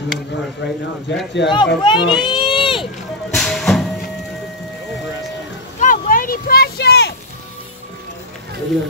Doing north right now. Jack Jack Go, up front. Brady! Go, Brady, push it!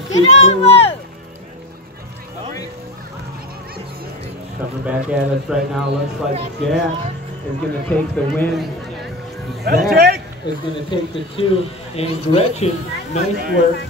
Get over! Coming back at us right now. Looks like Jack is gonna take the win. Zach is gonna take the two. And Gretchen, nice work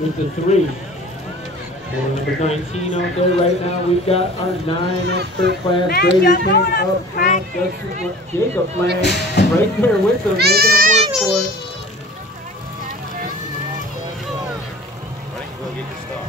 with the three. For number 19 out there right now, we've got our nine expert class. Man, Brady you're King going up up front. practice. Justin Jacob Lang right there with them, making them work for it. Why don't you go get your stuff?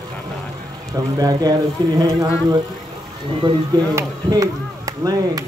Because I'm not. Coming back at us, can you hang on to it? Everybody's game. King, Lang,